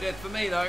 Death for me, though.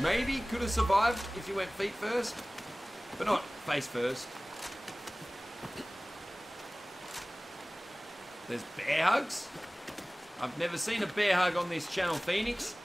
Maybe could have survived if you went feet first, but not face first. There's bear hugs. I've never seen a bear hug on this channel, Phoenix.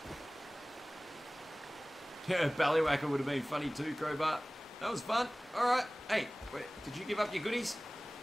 Yeah, Ballywhacker would have been funny too, Crowbar. That was fun. Alright. Hey, wait, did you give up your goodies?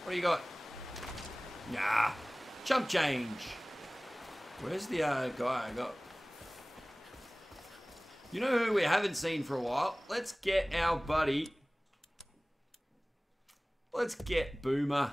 What do you got? Nah. Chump change. Where's the uh, guy I got? You know who we haven't seen for a while? Let's get our buddy. Let's get Boomer.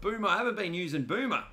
Boomer. I haven't been using Boomer.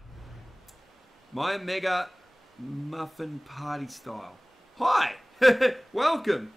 My Mega Muffin Party Style. Hi. Welcome.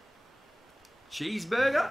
Cheeseburger?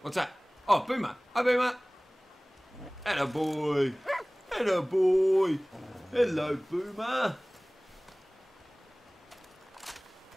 What's that? Oh, Boomer. Hi, Boomer. Hello, boy. Hello, boy. Hello, Boomer.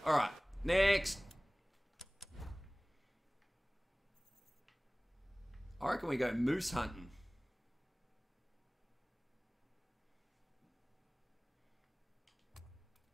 All right, next. I reckon we go moose hunting.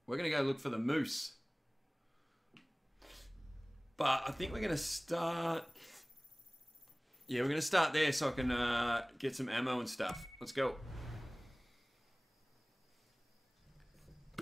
We're going to go look for the moose. But I think we're going to start... Yeah, we're going to start there so I can uh, get some ammo and stuff. Let's go.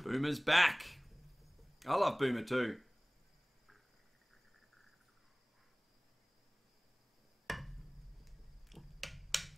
Boomer's back. I love Boomer too.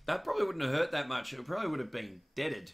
That probably wouldn't have hurt that much. It probably would have been deaded.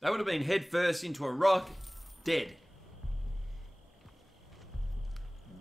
That would have been head first into a rock, dead.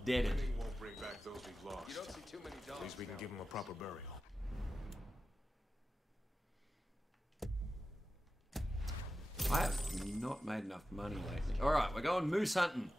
Deaded. Winning won't bring back those we've lost. You don't see too many dogs. At least we can give them a proper burial. I have not made enough money lately. Alright, we're going moose hunting.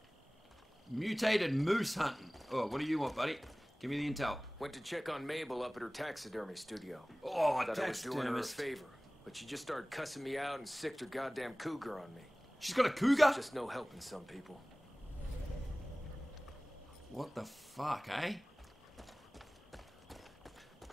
Mutated moose hunting. Oh, what do you want, buddy? Give me the intel. Went to check on Mabel up at her taxidermy studio. Oh, Thought I was doing her a taxidermist. favor, but she just started cussing me out and sicked her goddamn cougar on me. She's got a cougar? Just no helping some people. What the fuck, eh?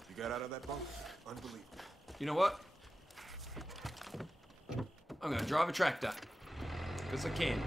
You got out of that bunk? Unbelievable. You know what? I'm gonna drive a tractor. Because I can.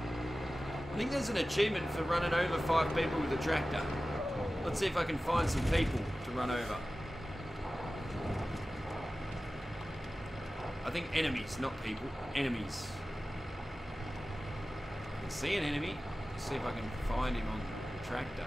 I think there's an achievement for running over five people with a tractor. Let's see if I can find some people to run over. I think enemies, not people. Enemies. I can see an enemy. Let's see if I can find him on the tractor.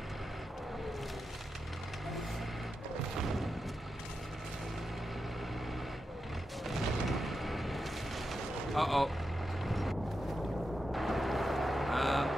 Uh-oh. Um,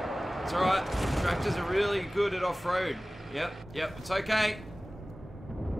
it's alright. Tractors are really good at off-road. Yep, yep, it's okay.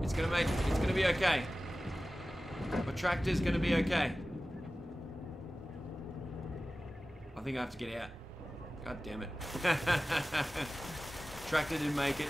It's gonna make, it's gonna be okay. My tractor's gonna be okay. I think I have to get out. God damn it. Tractor didn't make it.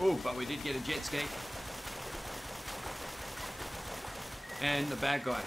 Oh, but we did get a jet ski. And the bad guy.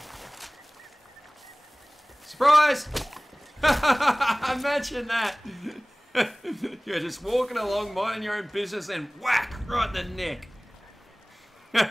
Surprise! Imagine that. You're just walking along, minding your own business, and whack right in the neck.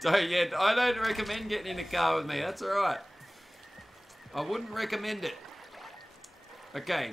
don't yet. I don't recommend getting in a car with me. That's all right. I wouldn't recommend it. Okay,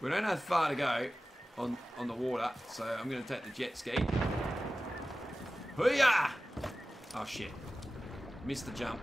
we don't have far to go on on the water, so I'm going to take the jet ski. Hooyah! Oh shit. Missed the jump.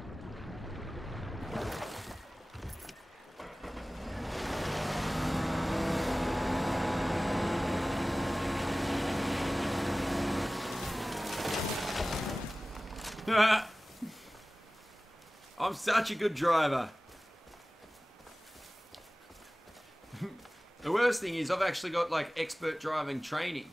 I'm such a good driver. the worst thing is I've actually got like expert driving training.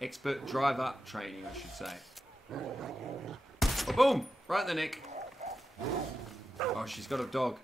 Expert driver training, I should say. Oh, boom! Right in the neck. Oh, she's got a dog.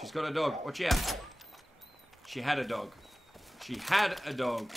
She's got a dog. Watch out. She had a dog. She had a dog.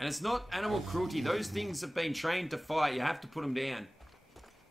And it's not animal cruelty. Those things have been trained to fight. You have to put them down.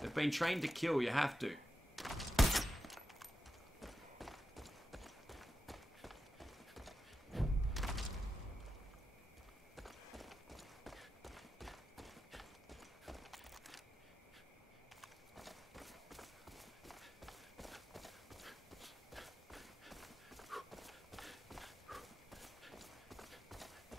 They've been trained to kill. You have to.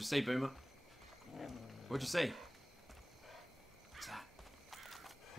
What'd you see, Boomer? What'd you see? What's that?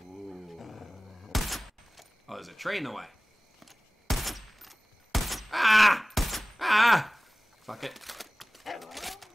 Ooh. Oh, there's a tree in the way. Ah! Ah! Fuck it.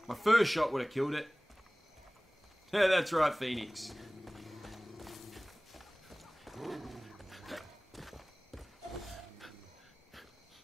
My first shot would have killed it. Yeah, that's right, Phoenix.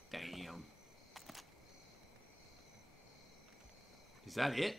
Damn. Is that it?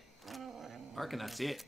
I reckon that's it.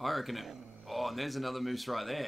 I reckon it. Oh, and there's another moose right there.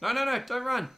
No, no, no, don't run.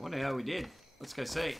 Wonder how we did. Let's go see.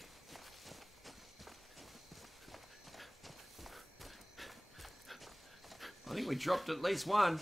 I think we dropped at least one.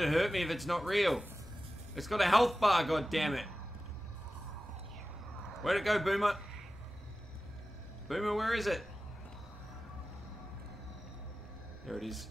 It hurt me if it's not real? It's got a health bar, god damn it. Where'd it go, Boomer? Boomer, where is it? There it is.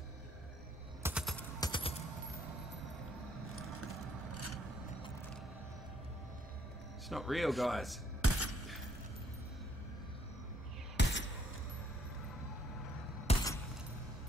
It's not real, guys.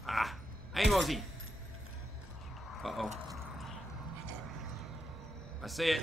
Ah! Aim, Aussie! Uh-oh. I see it.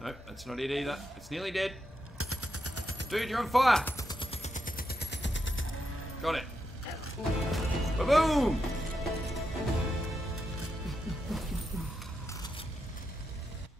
Nope, that's not it either. It's nearly dead. Dude, you're on fire! Got it. Ba-boom!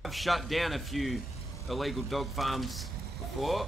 I've shut down a few illegal dog farms before.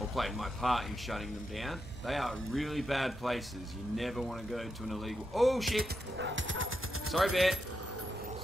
Or played my part in shutting them down. They are really bad places. You never want to go to an illegal... Oh, shit! Sorry, Bear.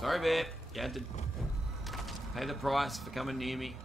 Sorry, Bear. You had to pay the price for coming near me.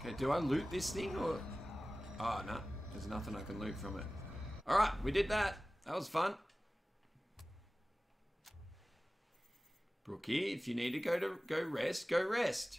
Okay, do I loot this thing or... Oh, no. There's nothing I can loot from it. Alright, we did that. That was fun. Brookie, if you need to go to go rest, go rest.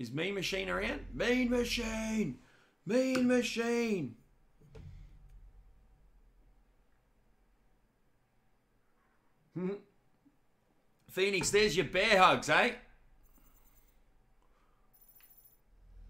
Is Mean Machine around? Mean Machine! Mean Machine! Hmm. Phoenix, there's your bear hugs, eh?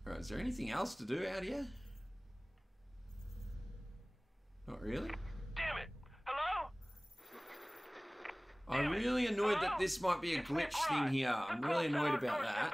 Alright, is there anything else to do out here? Not really. Damn it! Hello? I'm really annoyed that this might be a glitch thing here. I'm really annoyed about that.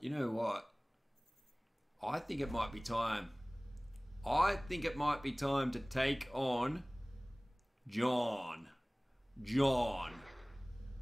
You know what? I think it might be time. I think it might be time to take on John. John.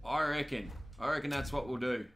I reckon. I reckon that's what we'll do.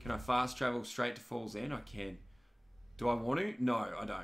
Can I fast travel straight to Falls End? I can. Do I want to? No, I don't.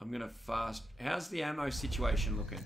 I'm gonna fast. How's the ammo situation looking?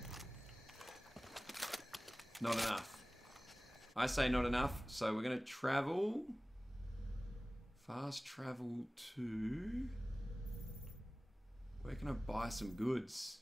Not enough. I say not enough, so we're gonna travel. Fast travel to. Where can I buy some goods?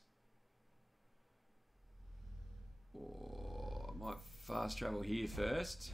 Or I might fast travel here first.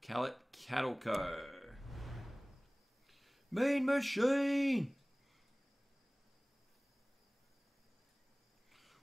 Callet Cattle Co. Mean Machine!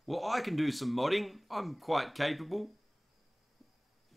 Well, I can do some modding. I'm quite capable.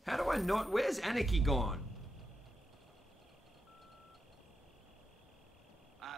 How do I not? Where's Anarchy gone?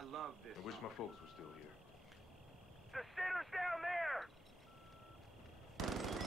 I love this. I wish my folks were still here. The sinner's down there!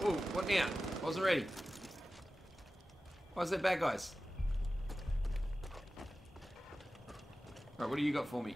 Oh, what now? Wasn't ready. Why is there bad guys? Alright, what do you got for me?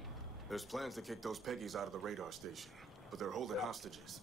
There's plans to kick those Peggies out of the radar station, but they're holding hostages.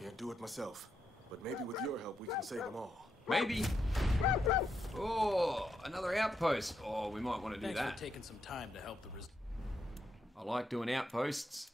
Can't do it myself, but maybe with your help we can save them all. Maybe. Oh, another outpost. Oh, we might want to do Thanks that. for taking some time to help the res- I like doing outposts.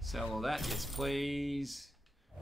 Sell all that. Yes, please.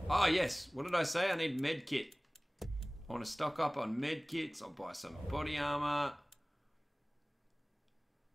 Oh, yes. What did I say? I need med kit. I want to stock up on med kits. I'll buy some body armor.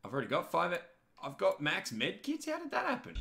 I've already got five. I've got max med kits. How did that happen?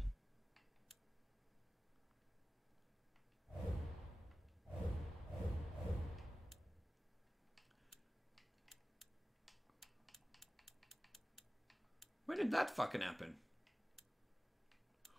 When did that fucking happen?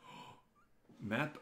Map.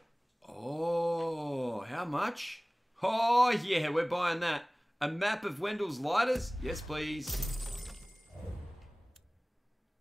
Oh, how much? Oh, yeah, we're buying that. A map of Wendell's lighters? Yes, please.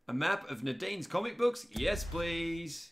A map of Nadine's comic books? Yes, please.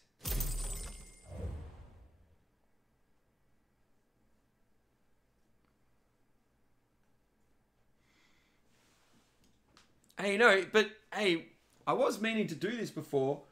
Hey, no, but hey, I was meaning to do this before.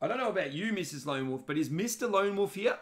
I don't know about you, Mrs. Lone Wolf, but is Mr. Lone Wolf here?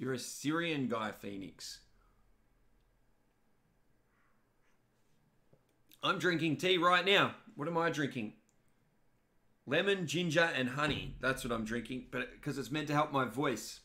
You're a Syrian guy, Phoenix. I'm drinking tea right now. What am I drinking? Lemon, ginger, and honey. That's what I'm drinking, but because it's meant to help my voice.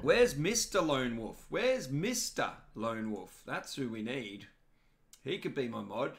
Where's Mr. Lone Wolf? Where's Mr. Lone Wolf? That's who we need. He could be my mod.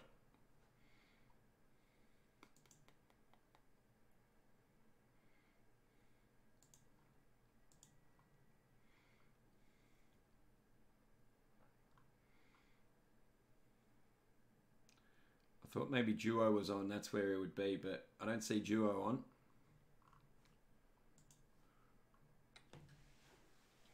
Thought maybe Duo was on, that's where it would be, but I don't see Duo on.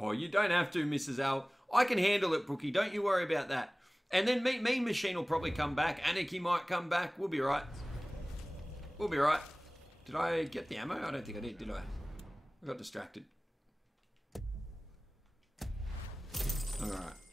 Oh, you don't have to, Mrs. L. I can handle it, Brookie. Don't you worry about that. And then me, mean Machine will probably come back. Anarchy might come back. We'll be right. We'll be right. Did I get the ammo? I don't think I did, did I? I got distracted. Alright.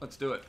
Let's do it.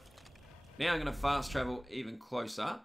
Now I'm going to fast travel even closer.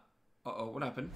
Uh-oh, what happened?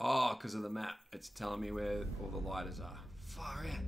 Oh, because of the map. It's telling me where all the lighters are. Far out.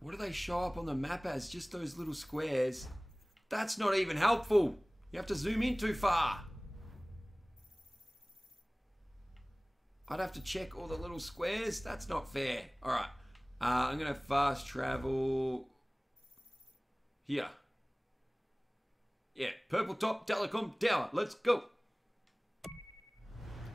What do they show up on the map as? Just those little squares. That's not even helpful. You have to zoom in too far. I'd have to check all the little squares. That's not fair. All right. Uh, I'm going to fast travel here. Yeah, purple top telecom tower. Let's go.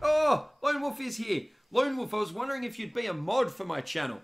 Oh, Lone Wolf is here. Lone Wolf, I was wondering if you'd be a mod for my channel.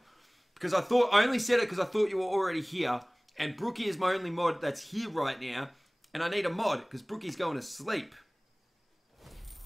Because I thought, I only said it because I thought you were already here. And Brookie is my only mod that's here right now. And I need a mod because Brookie's going to sleep.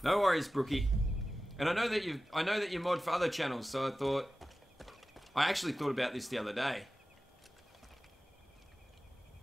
No worries, Brookie. And I know that you I know that you mod for other channels, so I thought I actually thought about this the other day.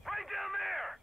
Right down there!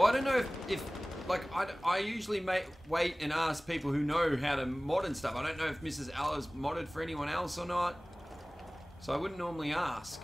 Well, I don't know if, if like, I, I usually make, wait and ask people who know how to mod and stuff. I don't know if Mrs. Alla's modded for anyone else or not. So I wouldn't normally ask.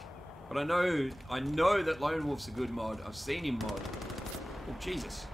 But I know, I know that Lone Wolf's a good mod. I've seen him mod. Oh, Jesus.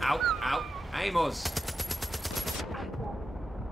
Ow, ow. Amos.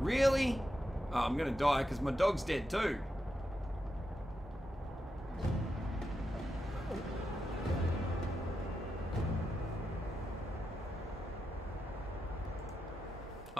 Really? Oh, I'm gonna die because my dog's dead too.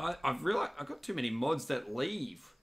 I, I've realized I've got too many mods that leave.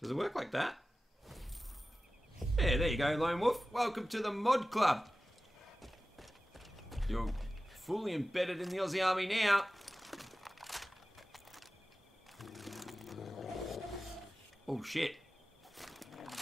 Does it work like that? Yeah, there you go, Lone Wolf. Welcome to the Mod Club. You're fully embedded in the Aussie Army now. Oh shit.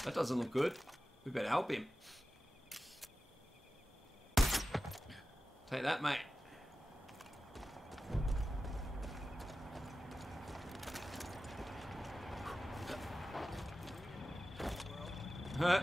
That doesn't look good. We better help him. Take that, mate.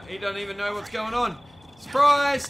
He doesn't even know what's going on. Surprise!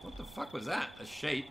What the fuck was that? A sheep?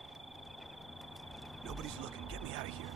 Nobody's looking. Get me out of here.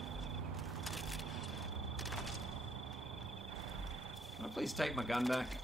Can I please take my gun back?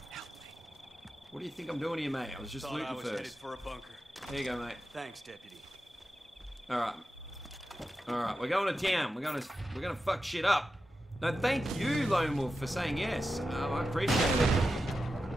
What do you think I'm doing here, mate? I was just Thought looting I was headed first. for a bunker. There you go, mate. Thanks, deputy. All right. All right, we're going to town. We're gonna we're gonna fuck shit up. No, thank you, Lone Wolf, for saying yes. Um, I appreciate it.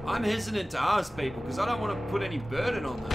I'm hesitant to ask people because I don't want to put any burden on them.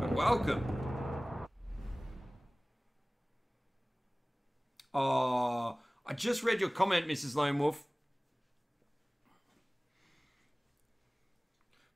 But welcome. Oh, I just read your comment, Mrs. Lone Wolf.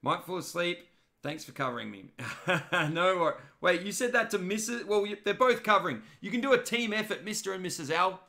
Might fall asleep. Thanks for covering me. no wor- Wait, you said that to Mrs. Well, you- they're both covering. You can do a team effort, Mr. and Mrs. Al.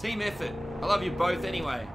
Team effort. I love you both anyway.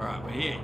All right, we're here.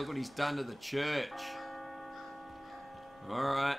Look what he's done to the church. Alright.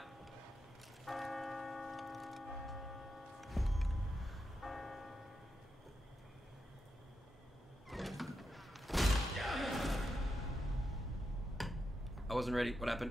I wasn't ready. What happened?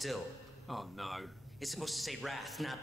Still. Oh no. It's supposed to say wrath, not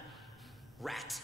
rat.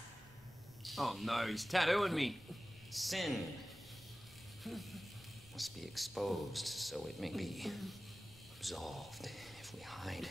Oh no, he's tattooing me. Sin must be exposed so it may be absolved if we hide.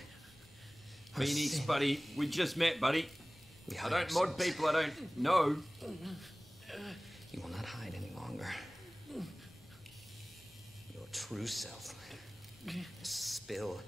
Phoenix, buddy. We just met, buddy. We I don't mod people I don't know. You will not hide any longer. Your true self will spill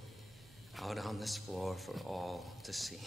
out on this floor for all to see.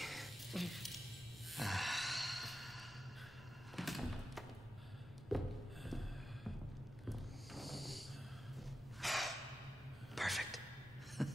Perfect.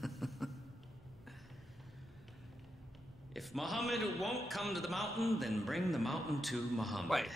if Muhammad won't come to the mountain, then bring the mountain to Muhammad. Wait.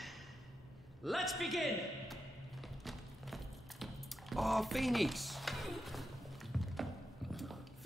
Let's begin! Oh, Phoenix.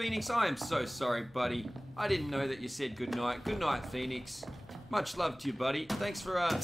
Phoenix, I am so sorry, buddy. I didn't know that you said goodnight. Good night, Phoenix. Much love to you, buddy. Thanks for uh,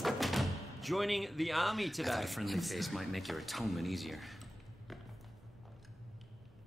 joining the army today. a friendly face might make your atonement easier.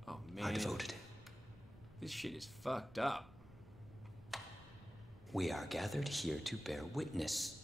Oh man. I devoted. this shit is fucked up. We are gathered here to bear witness.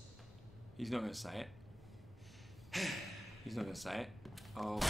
He's not gonna say it. He's not gonna say it. Oh.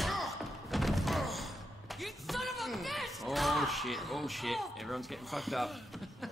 You son of a bitch! Oh shit. Oh shit. Everyone's getting fucked up.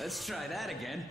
Let's try that again.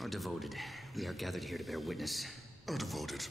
Our devoted, we are gathered here to bear witness Our devoted.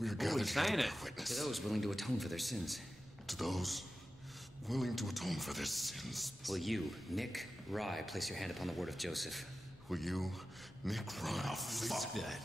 We are Oh, gathered he's saying here to to witness To those willing to atone for their sins. to those willing to atone for their sins. Will you, Nick Rye, place your hand upon the word of Joseph? Will you, Nick Ryan? Fuck that.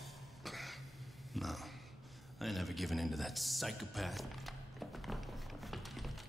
No. I ain't never given in to that psychopath.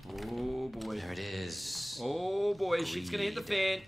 Oh boy. There it is. Oh boy. she's gonna hit the fan.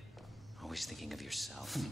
Always thinking of yourself.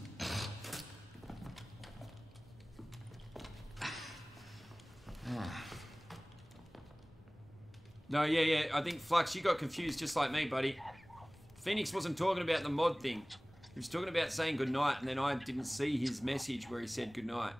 No, yeah, yeah. I think Flux, you got confused just like me, buddy. Phoenix wasn't talking about the mod thing. He was talking about saying goodnight, and then I didn't see his message where he said goodnight.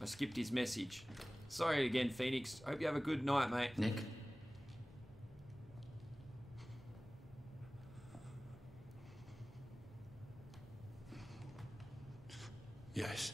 I skipped his message. Sorry again, Phoenix. Hope you have a good night, mate. Nick? Yes.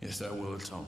Yes, I will atone.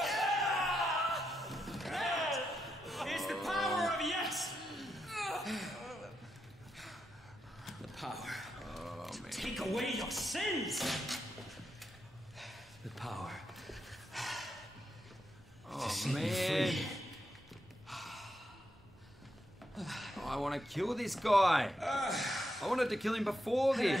Kill this guy. Ah. I wanted to kill him before this.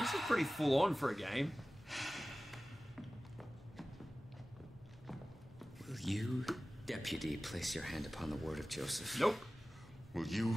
This is pretty full on for a game. Will you, deputy, place your hand upon the word of Joseph? Nope. Will you,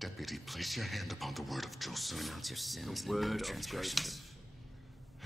deputy, place your hand upon the word of Joseph Renounce your sins The and admit word your of transgressions. Joseph.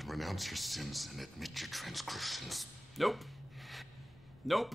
and renounce your sins and admit your transgressions? Nope. Nope.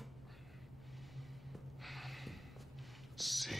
Say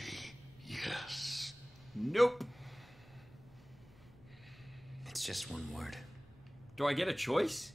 yes. Nope. It's just one word. Do I get a choice?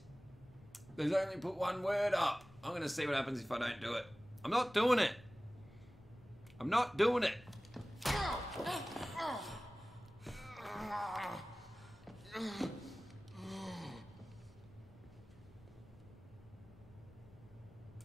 There's only put one word up. I'm gonna see what happens if I don't do it. I'm not doing it. I'm not doing it.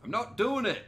I'm not doing it.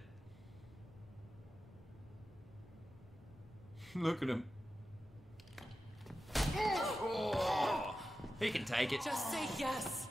Look at him. Oh, he can take it. Just say yes.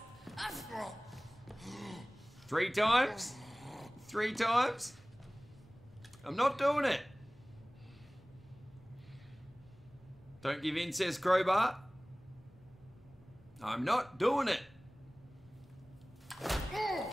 Three times? Three times? I'm not doing it. Don't give in, says Crowbar. I'm not doing it.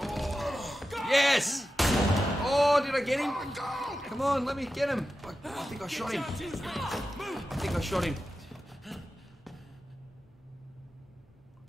Oh. Yes! Oh, did I get him? Oh Come on, let me get him. I, I think I shot him. I think I shot him.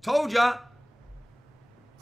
Told ya!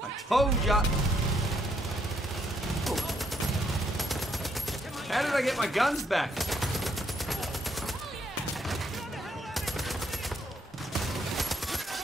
I told ya! How did I get my guns back?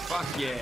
Fuck yeah.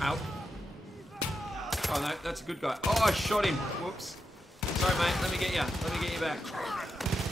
Out. Oh no, that's a good guy. Oh, I shot him. Whoops. Sorry, mate. Let me get you. Let me get you back.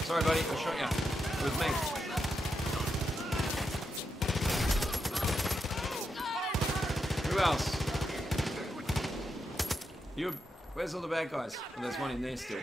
Sorry, buddy. I shot you. It was me. Who else? You. Where's all the bad guys? And there's one in there still.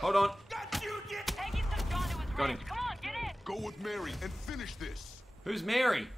Hold on. Peggy's just gone to his Got him. Come on, get in. Go with Mary and finish this. Who's Mary?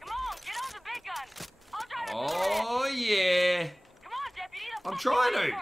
Come on, get on the big gun. I'll drive it. Oh yeah. Come on, deputy. I'm trying to.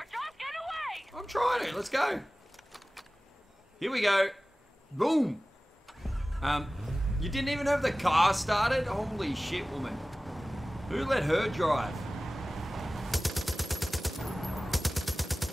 I'm trying to. Let's go. Here we go. Boom. Um, you didn't even have the car started? Holy shit, woman. Who let her drive?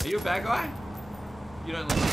Are you a bad guy? You don't listen.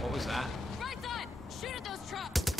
What was that? Right side. Shoot at those trucks.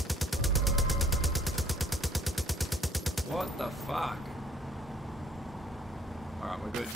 What the fuck? Alright, we're good.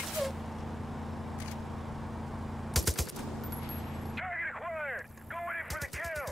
Target acquired. Going in for the kill.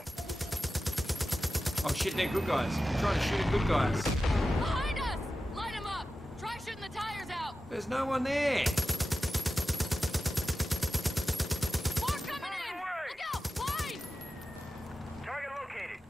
Oh shit, they're good guys. I'm trying to shoot at good guys. Behind us. Light them up. Try shooting the tires out. There's no one there. More coming in. Look out. Fly. Target located.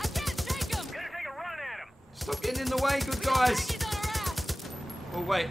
I can't shake them. Gonna take a run at him. Stop getting in the way, good We guys. Yankees on our ass. Oh wait,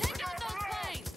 Take out those planes.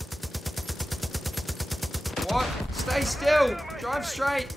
what? Stay still. Drive straight.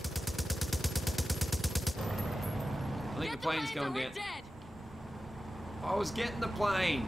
I think the plane's going down. I was getting the plane.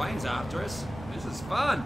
Planes after us. This is fun.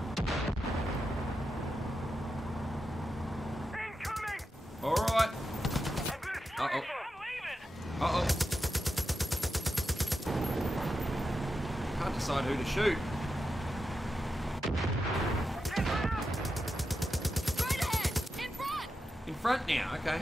Incoming. All right. I'm gonna strike Uh-oh. him. I'm leaving. Uh oh. Can't decide who to shoot. Straight ahead. In front. In front now. Okay.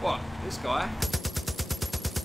What? This guy?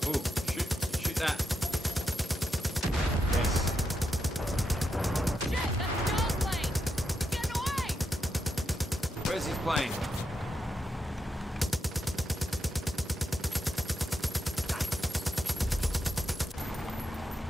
Oh, shoot! Shoot that. Where's his plane?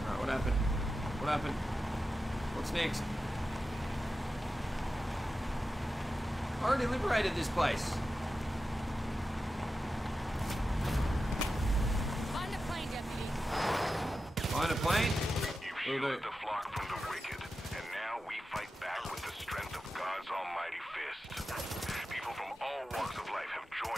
Alright, what happened? What happened? What's next? I already liberated this place.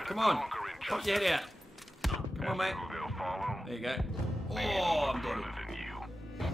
Ah, come on. Pop your head out. Come on, mate. Who they'll follow? There you go. Oh, I'm further dead. than you.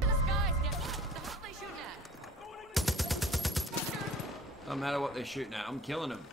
To the skies, deputy. The hell they shooting at? Doesn't matter what they're shooting at. I'm killing them.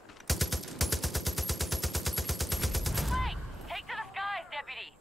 Hey, take to the skies, deputy.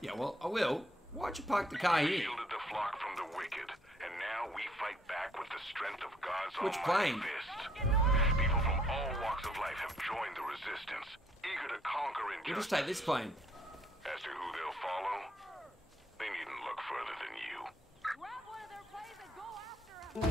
Yeah, well, I will. Why'd you park the car here? The flock from the wicked, and now we fight back with the strength of God's Which almighty plane? fist. Resistance, eager to conquer We'll just take this plane. As to who they'll follow, they needn't look further than you. Grab one of their planes and go after them.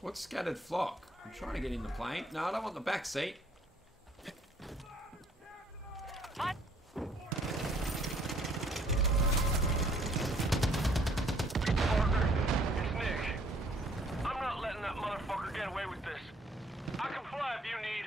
What's scattered flock? I'm trying to get in the plane. No, I don't want the back seat. What? Parker, it's Nick. I'm not letting that motherfucker get away with this. I can fly if you need.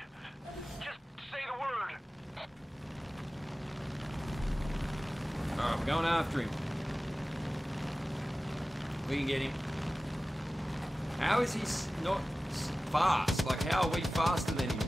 Just say the word. Alright, I'm going after him. We can get him. How is he not fast? Like, how are we faster than him?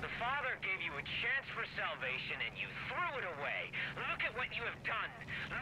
The Father gave you a chance for salvation and you threw it away. Look at what you have done.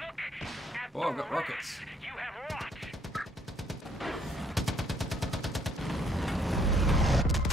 Look at Oh, I've the got rockets. you have wrought.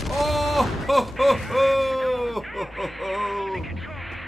Oh! Ho, ho, ho, ho, ho.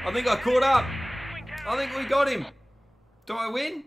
I think I caught up. I think we got him. Do I win?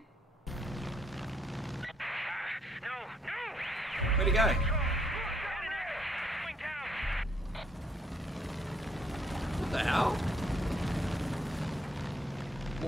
No, no. Where'd he go? What the hell?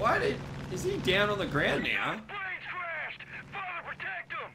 Why did... Is he down on the ground now? Plane's crashed. Father, protect him.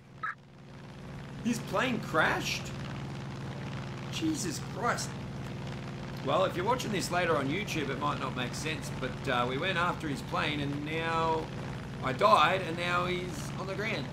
His plane crashed? Jesus Christ. Well, if you're watching this later on YouTube, it might not make sense, but uh, we went after his plane and now I died and now he's on the ground.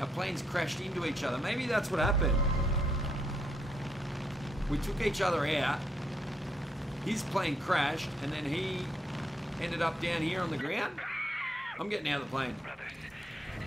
Our planes crashed into each other. Maybe that's what happened. We took each other out. His plane crashed and then he ended up down here on the ground. I'm getting out of the plane. Brothers,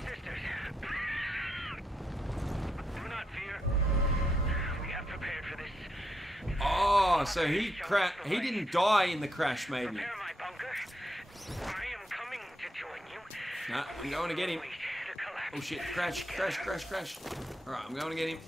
sisters. Do not fear. We have prepared for this. Oh, so he cra- he didn't die in the crash, maybe. My. I am coming to join you. Nah, I'm going to get him. Wait to collapse. Oh shit, crash, crash, crash, crash. Alright, I'm going to get him.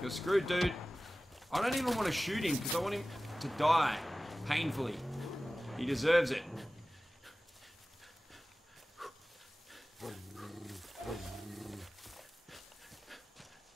You're screwed, dude. I don't even want to shoot him because I want him to die painfully. He deserves it.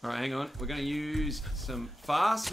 Alright, hang on. We're going to use some fast.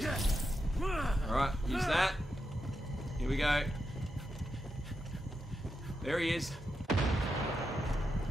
Alright, use that. Here we go. There he is.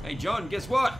Hey, John, guess what?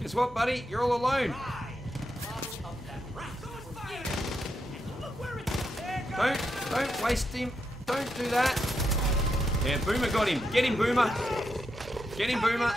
Guess what, buddy? You're all alone. Don't, don't waste him. Don't do that. Yeah, Boomer got him. Get him, Boomer. Get him, Boomer.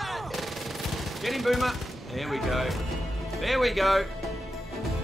Get him, Boomer. There we go. There we go.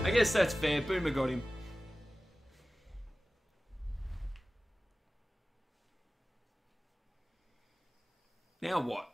I guess that's fair. Boomer got him. Now what?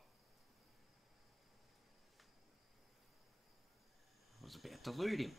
I was about to loot him.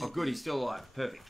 Oh, good, he's still alive. Perfect.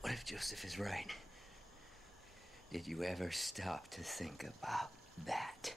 What if Joseph is right? Did you ever stop to think about that?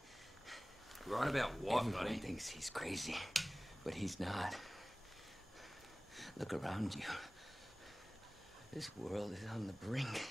Right about what, Everyone buddy? thinks he's crazy, but he's not. Look around you. This world is on the brink.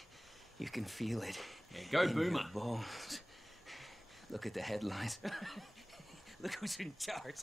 You can feel it. Yeah, go in your Boomer. bones. Look at the headlines. Look who's in charge.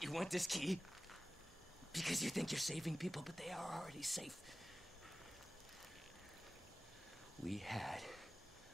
you want this key? Because you think you're saving people, but they are already safe. We had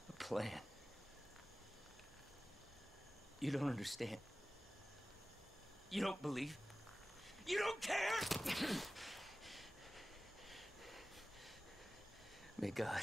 a plan. You don't understand. You don't believe. You don't care! May God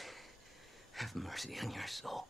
have mercy on your soul.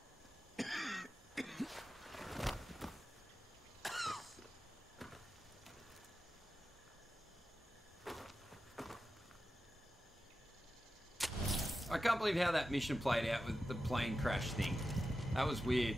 I can't believe how that mission played out with the plane crash thing. That was weird.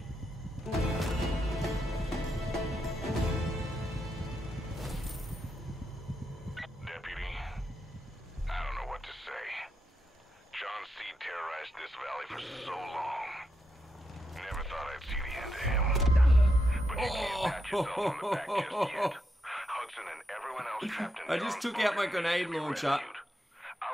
Out my grenade launcher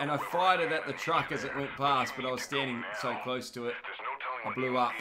and I fired it at the truck as it went past, but I was standing so close to it. I blew up.